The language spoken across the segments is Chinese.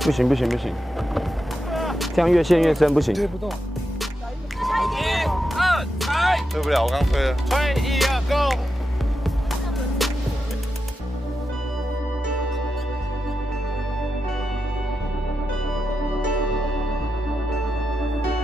不行不行不行，这样越陷越深不行。推不动。一二踩，推不了，我刚推了。推一二 go。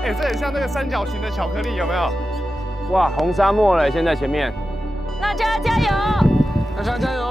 哎，这很像那个三角形的巧克力，有没有？哇，红沙漠了，现在前面。大家加油！大家加油！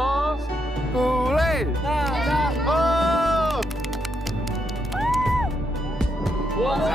我在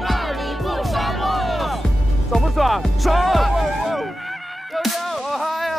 那里不沙漠。爽不爽？爽！悠悠，好嗨哦！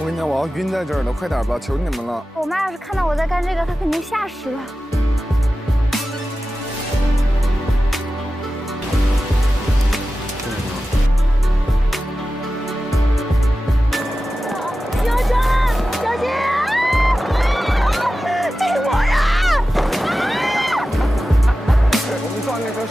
我跟你讲，我要晕在这儿了，快点吧，求你们了。我妈要是看到我在干这个，她肯定吓死了。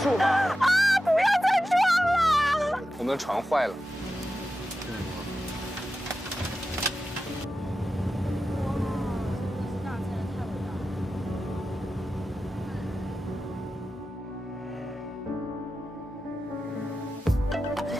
啊！不要再撞了！我们的船坏了。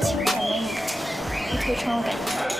轻点那个，一推车我感觉。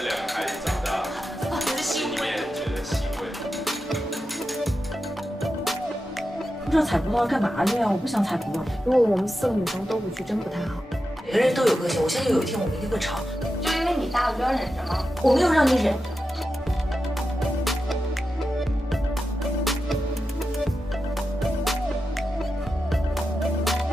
不知道踩葡萄干嘛去呀？我不想踩葡萄。如果我们四个女生都不去，真不太好。每个人都有个性，我相信有一天我们一定会吵。就因为你大我就要忍着吗？我没有让你忍着。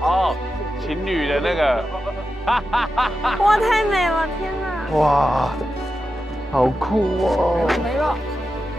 哦，情侣的那个，哇，太美了！天哪！哇，好酷哦！没了。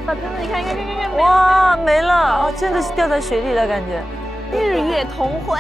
小真的，你看，看，看，看，看，哇，没了！哦，真的是掉在水里了，感觉。日月同辉。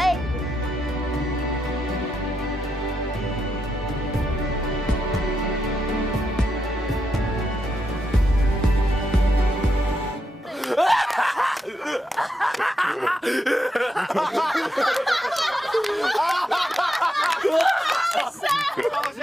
我们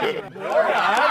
能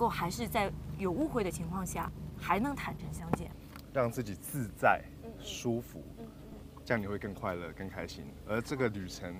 够还是在有误会的情况下，还能坦诚相见。让自己自在、舒服，这样你会更快乐、更开心，而这个旅程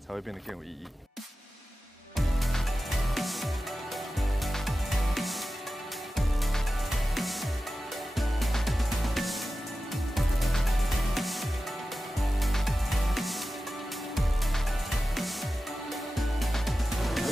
才会变得更有意义。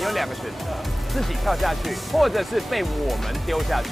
你有两个选择，自己跳下去，或者是被我们丢下去。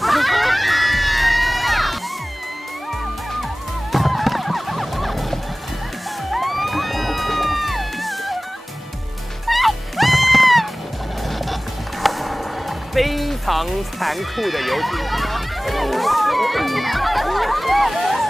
非常残酷的游戏。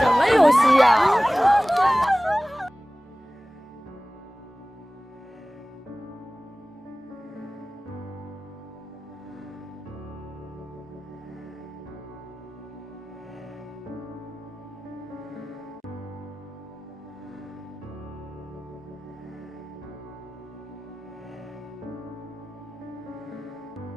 什么游戏呀？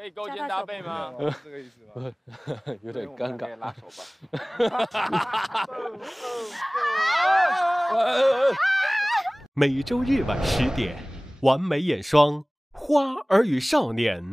可以勾肩搭背吗？是这个意思吗？有点尴尬。拉手吧。每周日晚十点，完美眼霜《花儿与少年》。